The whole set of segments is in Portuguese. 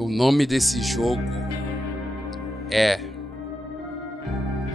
O nome desse jogo é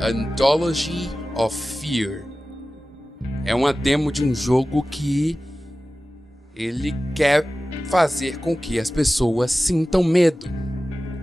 Anthology of Fear. É uma demo de um jogo que ele quer fazer com que as pessoas sintam medo.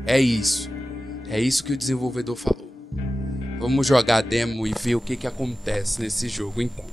É isso. É isso que o desenvolvedor falou. Vamos jogar a demo e ver o que, que acontece nesse jogo então.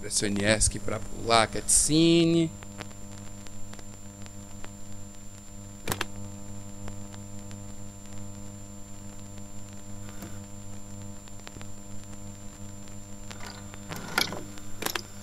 Pressione ESC para pular cutscene.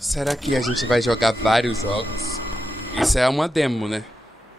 Será que a gente vai jogar vários jogos? Isso é uma demo, né?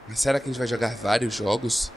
Mas será que a gente vai jogar vários jogos?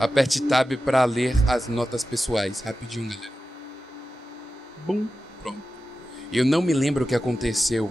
Aperte Tab para ler as notas pessoais. Rapidinho, galera. Bum, pronto. Eu não me lembro o que aconteceu.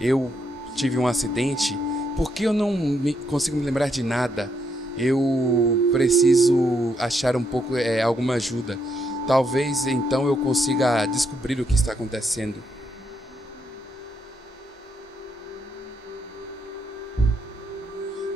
Eu tive um acidente. Por que eu não me, consigo me lembrar de nada? Eu preciso achar um pouco é, alguma ajuda. Talvez então eu consiga descobrir o que está acontecendo.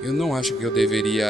Eu não acho que eu deveria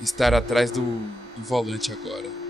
estar atrás do, do volante agora.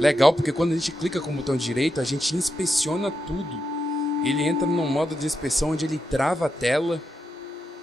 Legal, porque quando a gente clica com o botão direito, a gente inspeciona tudo. Ele entra num modo de inspeção onde ele trava a tela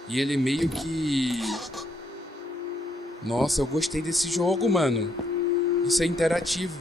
e ele meio que. Nossa, eu gostei desse jogo, mano. Isso é interativo.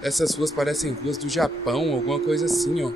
Essas ruas parecem ruas do Japão, alguma coisa assim, ó.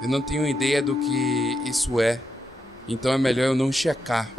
Eu não tenho ideia do que isso é, então é melhor eu não checar.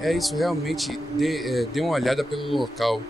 É isso, realmente, dê, é, dê uma olhada pelo local.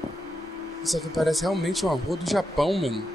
Isso aqui parece realmente uma rua do Japão, mano.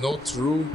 No true.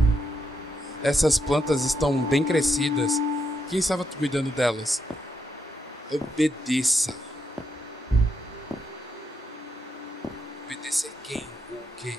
Essas plantas estão bem crescidas. Quem estava cuidando delas? Obedeça. Obedecer quem? O quê?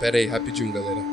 Pera aí, rapidinho, galera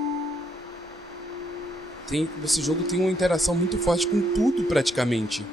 tem, esse jogo tem uma interação muito forte com tudo praticamente.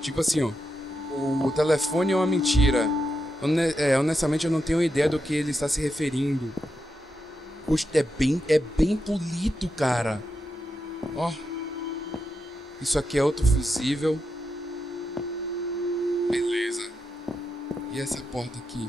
Tipo assim, ó, o, telefone é uma mentira. É, honestamente eu não tenho ideia do que ele está se referindo. Poxa, é bem, é bem polido, cara. Ó. Isso aqui é outro fusível. Beleza. E essa porta aqui?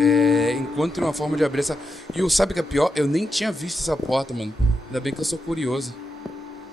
É, encontre uma forma de abrir essa. E o sabe que é pior? Eu nem tinha visto essa porta, mano. Ainda bem que eu sou curioso.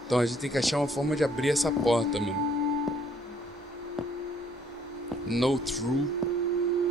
Então a gente tem que achar uma forma de abrir essa porta, mano. No true.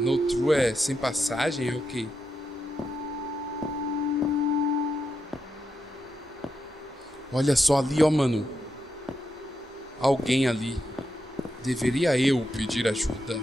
No true é sem passagem? É o okay. Olha só ali, ó, mano. Alguém ali. Deveria eu pedir ajuda.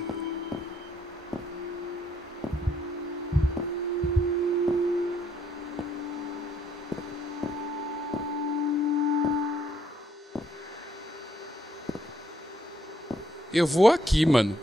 Eu vou aqui, mano.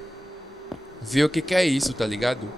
Ver o que, que é isso, tá ligado?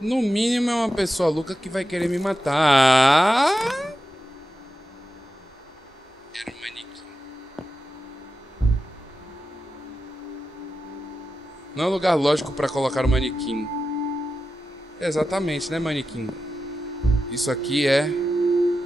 No mínimo é uma pessoa louca que vai querer me matar. Era um manequim. Não é lugar lógico para colocar o um manequim. Exatamente, né, manequim? Isso aqui é.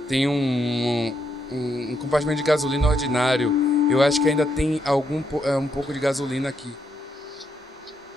Tem um, um, um compartimento de gasolina ordinário eu acho que ainda tem algum é, um pouco de gasolina aqui.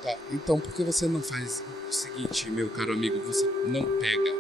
Tá, então por que você não faz o seguinte, meu caro amigo? Você não pega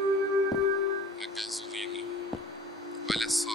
a gasolina. Olha só.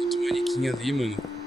Outro manequim ali, mano.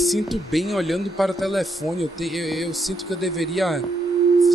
Sinto bem olhando para o telefone. Eu, te, eu, eu sinto que eu deveria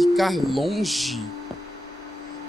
ficar longe.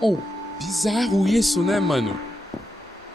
Oh, bizarro isso, né, mano?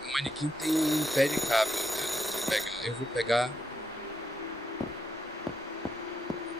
O manequim tem um pé de cabra. Eu vou pegar.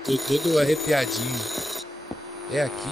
Tô todo arrepiadinho. É aqui?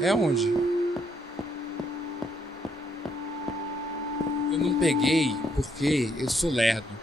É onde? Eu não peguei porque eu sou lerdo.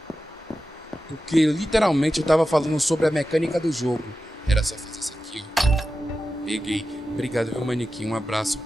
Porque literalmente eu tava falando sobre a mecânica do jogo. Era só fazer isso aqui, ó. Peguei. Obrigado, meu manequim. Um abraço.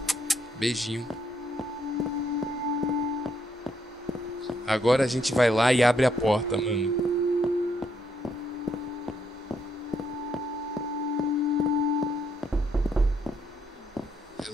Beijinho. Agora a gente vai lá e abre a porta, mano.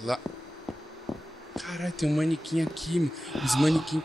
Lá. Caralho, tem um manequim aqui. Os manequim.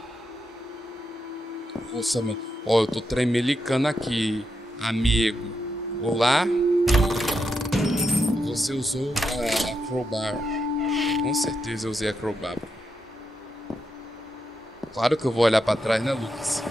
Nossa, mano. Ó, eu tô tremelicando aqui, amigo. Olá. Você usou a Acrobar. Com certeza eu usei Acrobar. Claro que eu vou olhar pra trás, né, Lucas?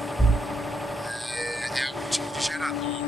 É, é o tipo de gerador.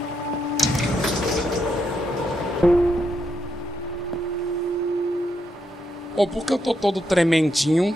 Pô, por que eu tô todo tremendinho?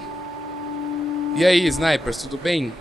E aí, snipers, tudo bem?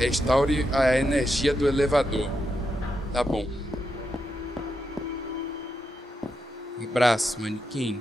Restaure a energia do elevador. Tá bom. Um abraço, manequim.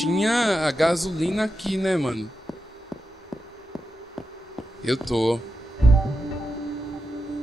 Tinha a gasolina aqui, né, mano? Eu tô.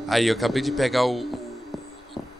Aí, eu acabei de pegar o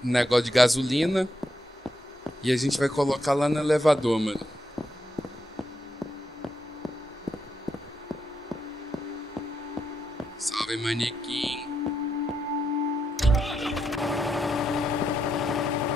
negócio de gasolina. E a gente vai colocar lá no elevador, mano. Manequim.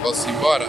Posso ir embora?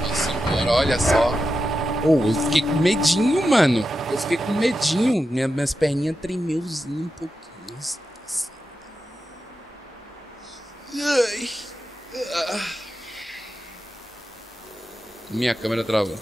Posso ir embora, olha só. Oh, eu fiquei com medinho, mano. Eu fiquei com medinho. Minha, minhas perninhas tremeuzinho um pouquinho. Ah. Minha câmera travou.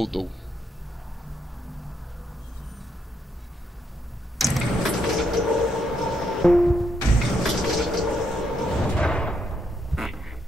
Voltou.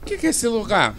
O que, que é esse lugar?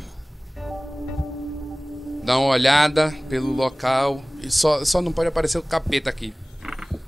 Dá uma olhada pelo local. E só, só não pode aparecer o capeta aqui.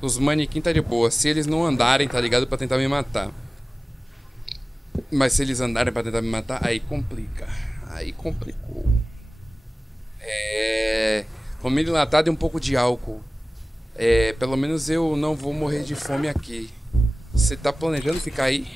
Os manequins tá de boa. Se eles não andarem, tá ligado? Pra tentar me matar. Mas se eles andarem pra tentar me matar, aí complica. Aí complicou. Comida enlatada e um pouco de álcool. É. Pelo menos eu não vou morrer de fome aqui. Você tá planejando ficar aí?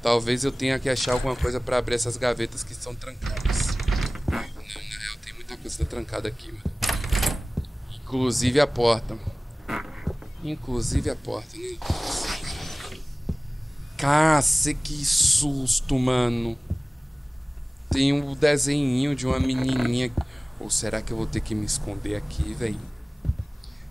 Talvez eu tenha que achar alguma coisa pra abrir essas gavetas que estão trancadas. Não, na real tem muita coisa trancada aqui, mano. Inclusive a porta. Inclusive a porta, né? Cacete, que susto, mano. Tem um desenho de uma menininha. Ou será que eu vou ter que me esconder aqui, velho?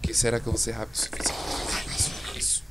Que será que eu vou ser rápido o suficiente?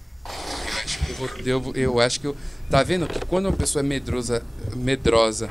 Eu. Eu, eu acho que eu. Tá vendo que quando uma pessoa é medrosa, medrosa,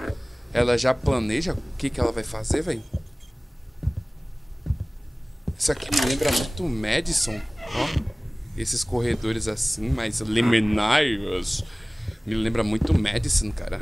ela já planeja o que, que ela vai fazer, velho? Isso aqui me lembra muito Madison, ó. Esses corredores assim, mais liminares. Me lembra muito Madison, cara.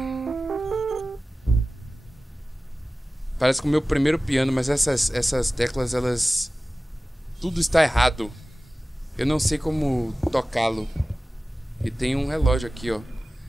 Parece que o meu primeiro piano, mas essas, essas teclas, elas. Tudo está errado. Eu não sei como tocá-lo. E tem um relógio aqui, ó.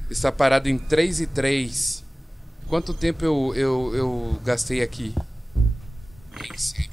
Está parado em 3 e 3. Quanto tempo eu, eu, eu gastei aqui? Sabe?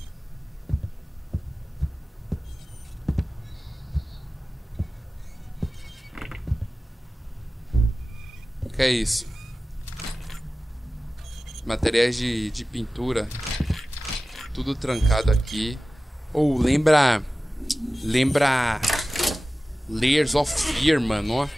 O que é isso? Materiais de, de pintura. Tudo trancado aqui. Ou oh, lembra. Lembra. Layers of Fear, mano, ó.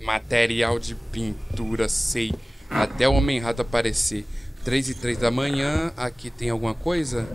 Material de pintura, sei. Até o Homem Rato aparecer. 3 e 3 da manhã. Aqui tem alguma coisa?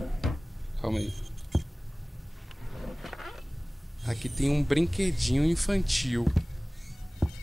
Calma aí. Aqui tem um brinquedinho infantil.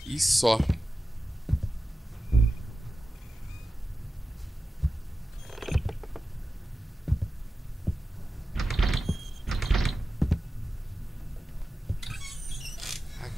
E só.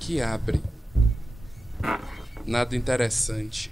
Aqui abre. Nada interessante.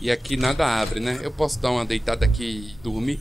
E aqui nada abre, né? Eu posso dar uma deitada aqui e dormir?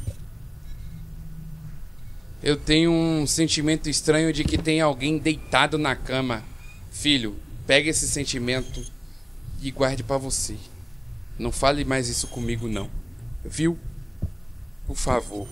Eu tenho um sentimento estranho de que tem alguém deitado na cama. Filho, pegue esse sentimento e guarde para você. Não fale mais isso comigo não. Viu? Por favor.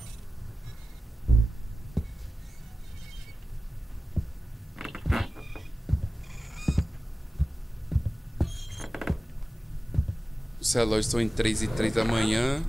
Os relógios estão em 3 e 3 da manhã.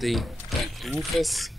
Tem pantufas.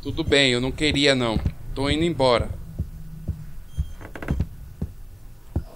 Tudo bem, eu não queria não. Tô indo embora.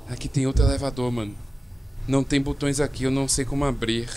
Aqui tem outro elevador, mano. Não tem botões aqui, eu não sei como abrir.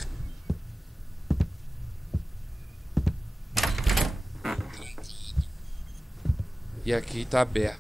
E aqui tá aberto.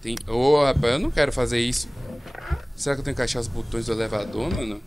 Tem... Ô, oh, rapaz, eu não quero fazer isso. Será que eu tenho que achar os botões do elevador, mano?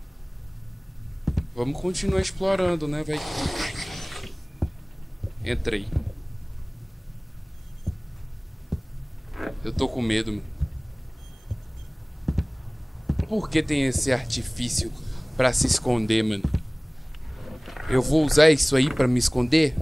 Vamos continuar explorando, né? Vai. Entrei. Eu tô com medo, mano. Por que tem esse artifício pra se esconder, mano? Eu vou usar isso aí pra me esconder?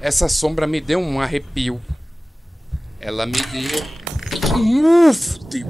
Essa sombra me deu um arrepio. Ela me deu. Uf, Deus.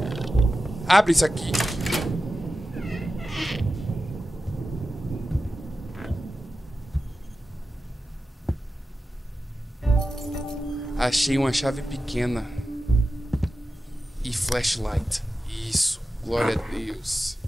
Abre isso aqui. Achei uma chave pequena. E flashlight. Isso. Glória a Deus.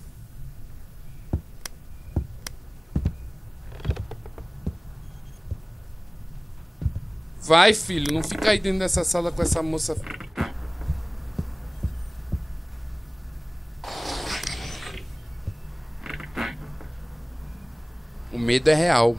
Vai, filho. Não fica aí dentro dessa sala com essa moça. O medo é real.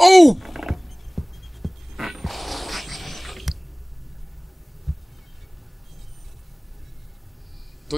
Oh!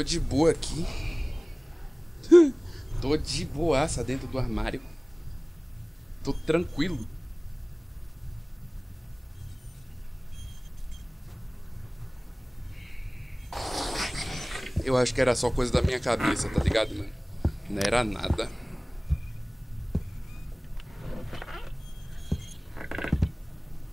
Tô de boa aqui. Tô de boaça dentro do armário. Tô tranquilo. Eu acho que era só coisa da minha cabeça, tá ligado, mano? Não era nada.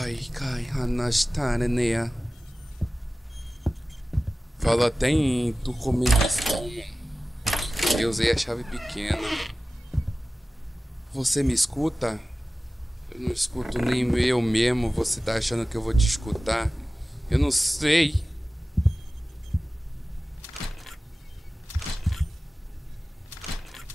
Ai, kai Anastarnea. Fala até em Turcomenistão, Eu usei a chave pequena. Você me escuta? Eu não escuto nem eu mesmo. Você tá achando que eu vou te escutar? Eu não sei.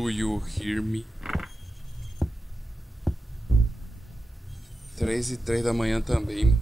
Do you hear me? Três e três da manhã também.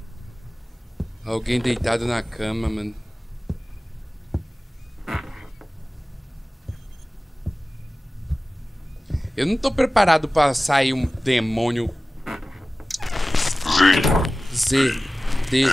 Alguém deitado na cama, mano. Eu não tô preparado para sair um demônio. Z. Z. D.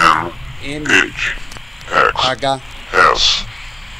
N. H. H. S.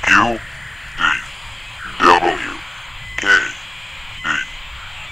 U. D. W. K. D.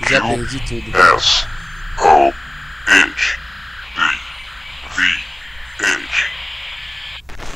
Já perdi tudo. S. O. H. D. V. H.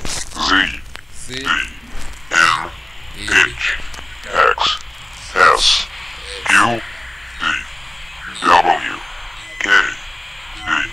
Z. Z. D. N. E. H. X. S. U. D. W. K. D.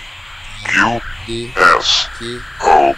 Q. D. S. Q. O. S.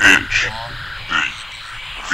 H. O. D. V.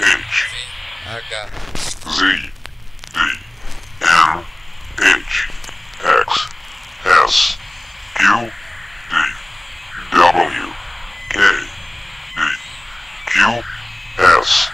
H. H. Z. D. N. H. X. S. Q. D. W. K. D. Q. S.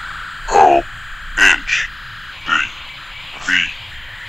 O. H. D. V.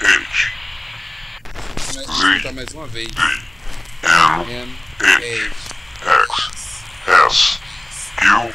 H. Mas escuta mais uma vez. N. M. H. H. X. S. Q.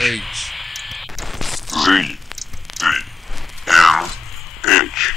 Z D N H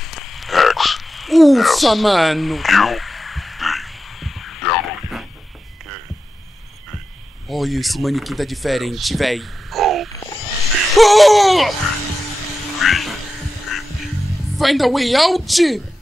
X Ufa, mano! U D W Olha, esse manequim tá diferente, véi. O Oh! Find a way out!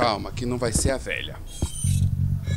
Calma, calma, que não vai ser a velha.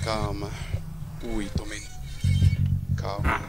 Calma. Ui, tomei. Calma,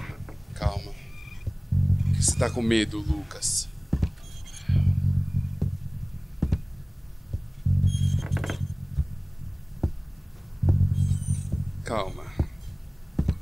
calma. Por que você tá com medo, Lucas? Calma.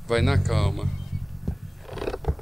Vai na calma.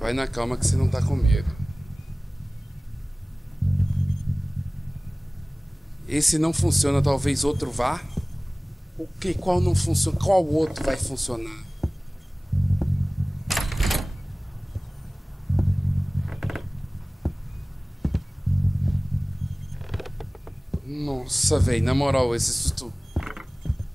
Vai na calma que você não tá com medo. Esse não funciona, talvez outro vá. O que? Qual não funciona? Qual outro vai funcionar? Nossa, velho, na moral, esse susto.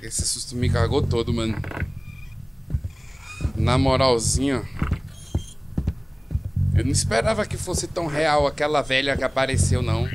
Esse susto me cagou todo, mano. Na moralzinha. Eu não esperava que fosse tão real aquela velha que apareceu, não.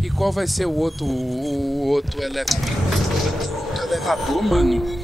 E qual vai ser o outro. O outro elevador? O outro elevador, mano.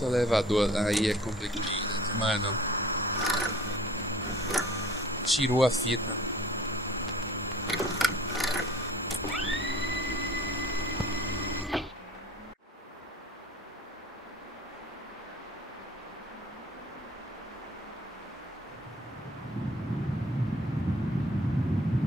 Outro elevador aí é complicado, mano. Tirou a fita.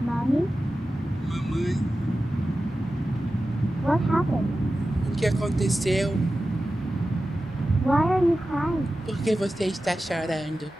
Mommy, Mamãe, what happened? o que aconteceu? Why are you crying? Por que você está chorando?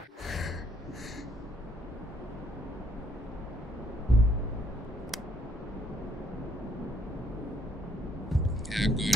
Agora.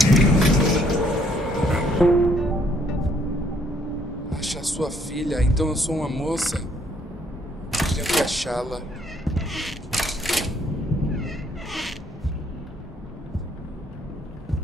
Achar sua filha, então eu sou uma moça. Tenho que achá-la.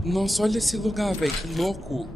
Nossa, olha esse lugar, velho, que louco.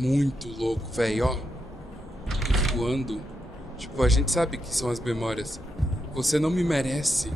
Muito louco, velho, ó. Voando. Tipo, a gente sabe que são as memórias. Você não me merece.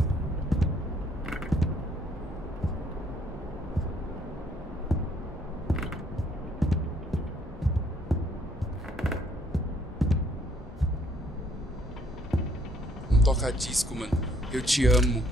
Um toca-disco, mano. Eu te amo.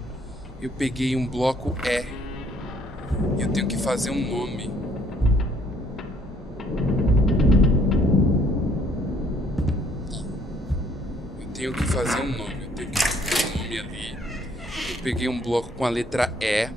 Eu peguei um bloco. E eu tenho que fazer um nome. Tenho que fazer um nome. Eu tenho que fazer um nome ali. Eu peguei um bloco com a letra E.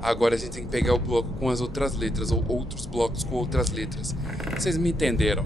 Agora a gente tem que pegar o bloco com as outras letras, ou outros blocos com outras letras. Vocês me entenderam?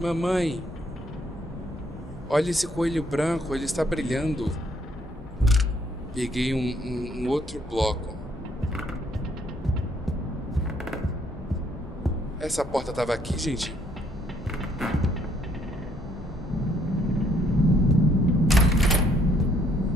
Mamãe, olha esse coelho branco, ele está brilhando. Peguei um, um- um outro bloco. Essa porta estava aqui, gente?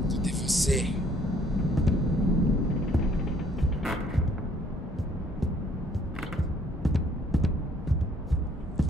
Cadê você?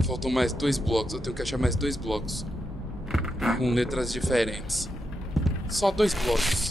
Faltam mais dois blocos. Eu tenho que achar mais dois blocos. Com letras diferentes. Só dois blocos.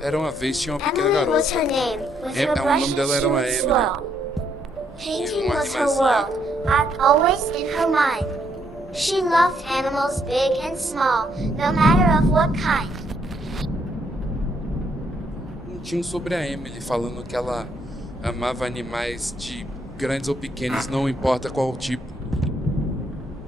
Era uma vez, tinha uma pequena Emily was garota. her name, with Em- her o brush nome dela era uma Emily. Painting was her world, always in her mind. She loved animals big and small, no matter of what kind. tinha um sobre a Emily falando que ela amava animais de grandes ou pequenos, não importa qual tipo.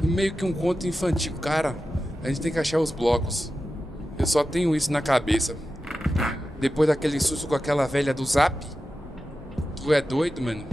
E meio que um conto infantil, cara. A gente tem que achar os blocos. Eu só tenho isso na cabeça. Depois daquele susto com aquela velha do Zap. Tu é doido, mano?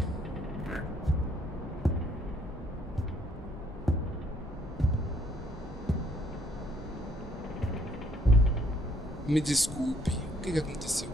Me desculpe. O que, que aconteceu?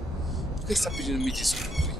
Por que você está pedindo me desculpe?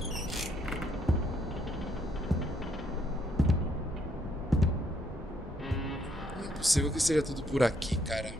Não é possível que seja tudo por aqui, cara.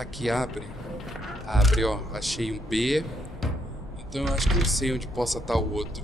Aqui abre. Abre, ó. Achei um B. Então eu acho que eu sei onde possa estar o outro.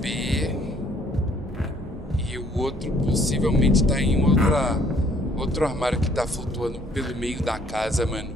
B. E o outro possivelmente tá em outra. Outro armário que tá flutuando pelo meio da casa, mano.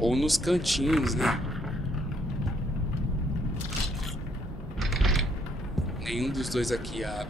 Ou nos cantinhos, né? Dos dois aqui abre.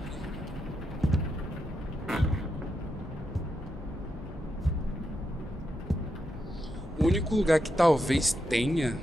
O único lugar que talvez tenha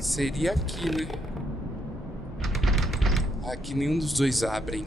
seria aqui, né? Aqui nenhum dos dois abrem.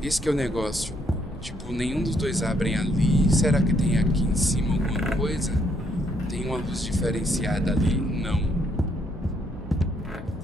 Esse é o negócio. Tipo, nenhum dos dois abrem ali. Será que tem aqui em cima alguma coisa? Tem uma luz diferenciada ali? Não.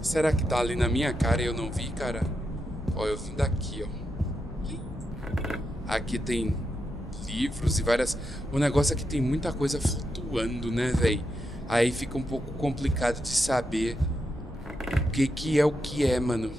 Será que tá ali na minha cara e eu não vi, cara? Ó, eu vim daqui, ó. Aqui tem livros e várias. O negócio é que tem muita coisa flutuando, né, velho? Aí fica um pouco complicado de saber o que que é o que é, mano.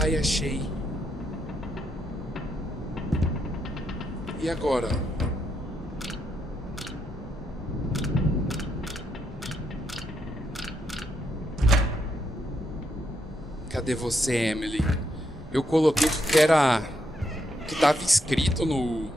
Ai, achei. E agora? Cadê você, Emily? Eu coloquei o que era. O que tava escrito no.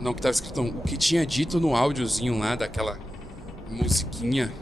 Não, o que tava escrito não. O que tinha dito no áudiozinho lá daquela musiquinha.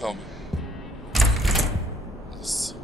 Calma. Nossa.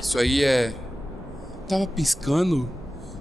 Isso aí é. Tava piscando.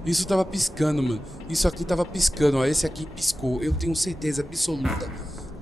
Isso tava piscando, mano. Isso aqui tava piscando, ó. Esse aqui piscou. Eu tenho certeza absoluta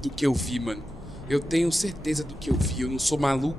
do que eu vi, mano. Eu tenho certeza do que eu vi. Eu não sou maluco.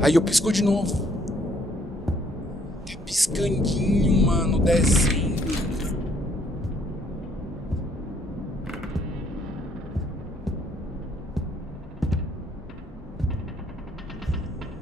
Aí eu piscou de novo. Tá piscandinho, mano. Descendo.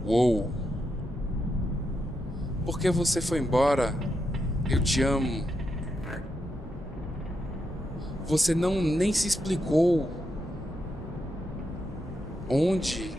Uou. Por que você foi embora? Eu te amo. Você não nem se explicou onde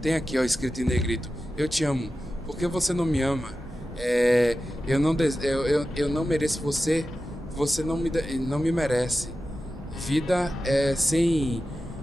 tem aqui ó escrito em negrito. Eu te amo. Por que você não me ama? É, eu não eu, eu, eu não mereço você. Você não me não me merece. Vida é sem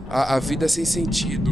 a, a vida é sem sentido.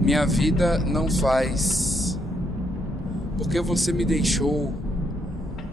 Minha vida não faz. Por que você me deixou?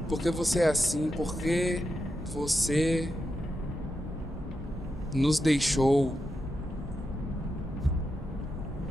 Por que você é assim? Por que você nos deixou?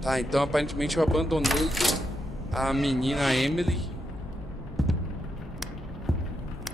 Tá, então aparentemente eu abandonei a menina Emily.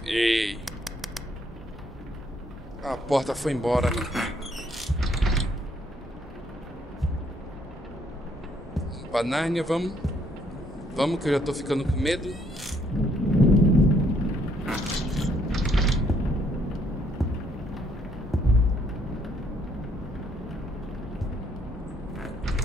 Ei. A porta foi embora, né? Vamos pra vamos. Vamos que eu já tô ficando com medo.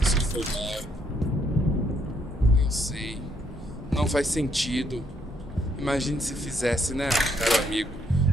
Isso foi mal. Eu sei. Não faz sentido. Imagine se fizesse, né, caro amigo?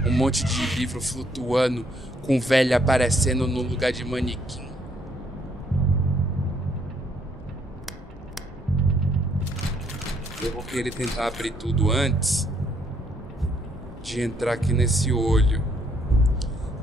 Um monte de livro flutuando, com velha aparecendo no lugar de manequim. Eu vou querer tentar abrir tudo antes de entrar aqui nesse olho.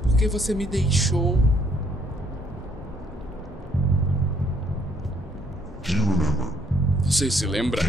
Porque você me deixou. Você se lembra?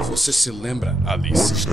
Você se lembra, Alice?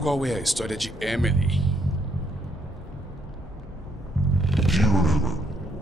Qual é a história de Emily?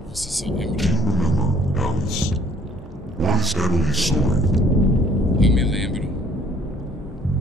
Você se lembra? Do you remember, Alice? What is Emily's story? Eu me lembro.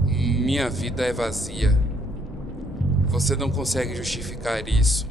Minha vida é vazia. Você não consegue justificar isso.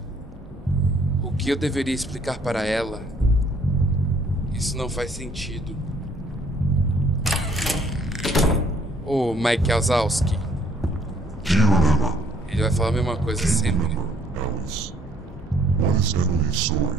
O que eu deveria explicar para ela? Isso não faz sentido. Ô, Mike Wazowski, ele vai falar a mesma coisa sempre. Alice? What is Emily's story?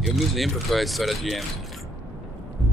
Eu me lembro qual é a história de Emily.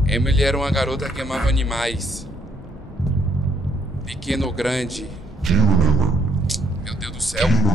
Emily era uma garota que amava animais. Pequeno ou grande. Do you remember? Meu Deus do céu. Do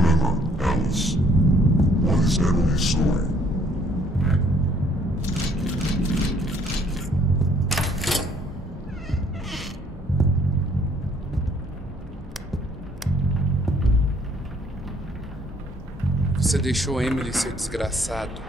deixou Emily ser desgraçado.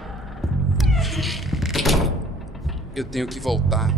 Eu tenho que voltar.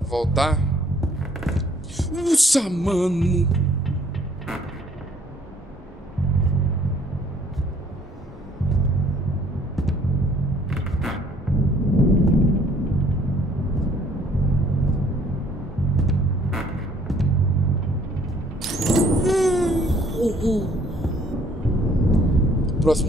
Voltar? Usa, mano!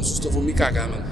Próximo susto eu vou me cagar, mano.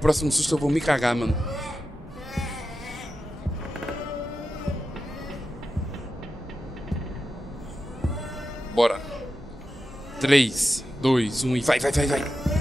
Próximo susto eu vou me cagar, mano. Bora. 3, 2, 1 e vai, vai, vai, vai.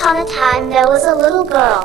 Upon a time there was a little girl.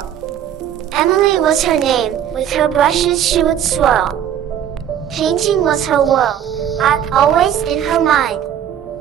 Emily was her name, with her brushes she would swirl. Painting was her world, art always in her mind.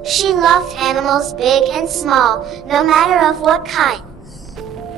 She loved animals big and small, no matter of what kind.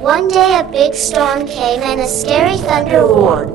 One day a big storm came and a scary thunder roared.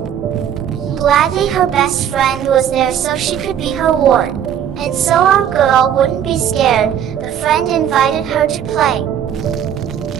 Gladly her best friend was there so she could be her ward. And so our girl wouldn't be scared, the friend invited her to play.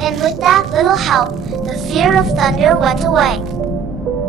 And with that little help, the fear of thunder went away.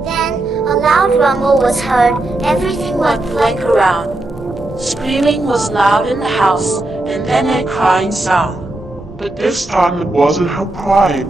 Then, a loud rumble was heard, everything went went blank around. Screaming was loud in the house, and then a crying sound. But this time it wasn't her crying.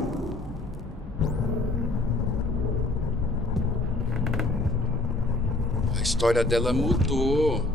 A história dela mudou.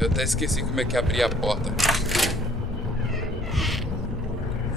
Eu até esqueci como é que abria a porta.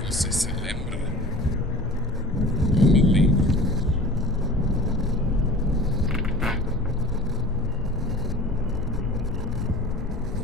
Você se lembra? Eu me lembro.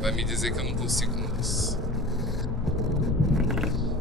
Vai me dizer que eu não consigo mais.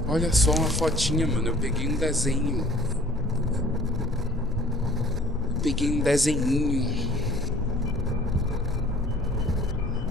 Olha só uma fotinha, mano. Eu peguei um desenho. Eu peguei um desenhinho.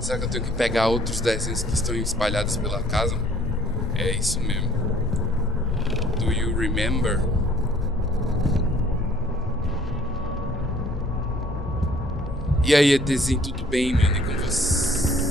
Será que eu tenho que pegar outros desenhos que estão espalhados pela casa? É isso mesmo. Do you remember? E aí, ETzinho, tudo bem? E com você?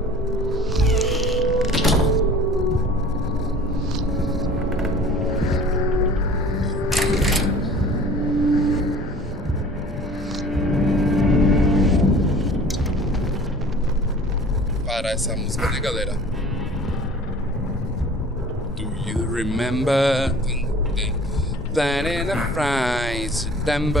Surprise, Dumbo,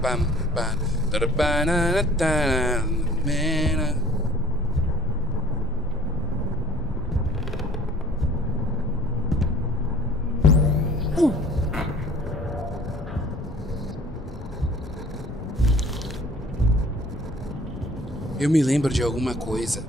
bam, bam, Uh. Eu me lembro de alguma coisa.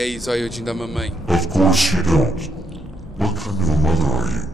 E aí, zoiudinho da mamãe? Of course you don't. What kind of a mother are you?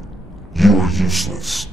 You are useless.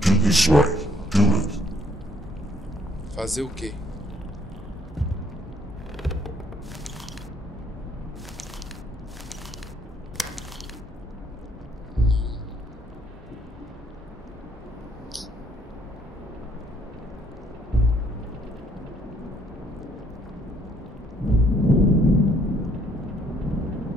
Do this right. Do it. Fazer o quê?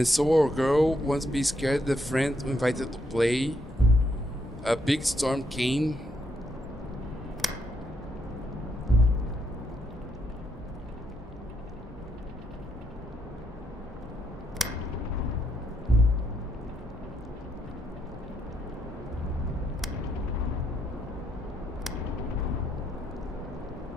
And so our girl once be scared the friend invited to play. A big storm came.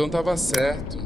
Então tava certo.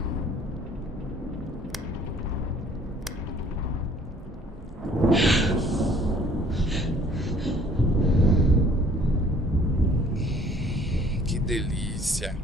Que delícia.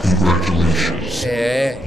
Congratulations. É,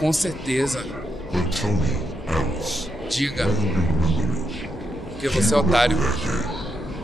com certeza. Diga, porque você é otário.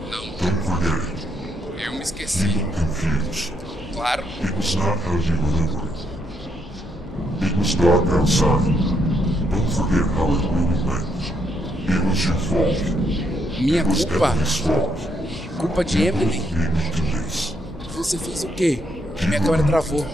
Não, Confused. Claro. It was not how you remember it. It was dark outside. Don't forget how it really went. It was your fault. Minha was culpa? Fault. Culpa de Emily? Você fez o quê? Minha câmera travou.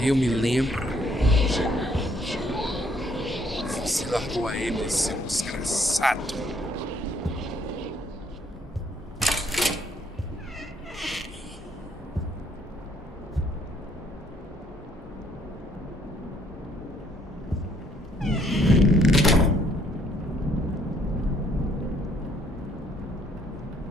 Eu me lembro. Você largou a Emily, seu desgraçado.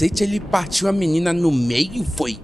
Cacete, ele partiu a menina no meio, foi?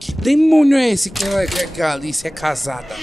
Que demônio é esse que, ela, que, que Alice é casada?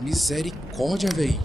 Misericórdia. Bizarro.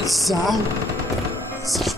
Bizarro, bizarro.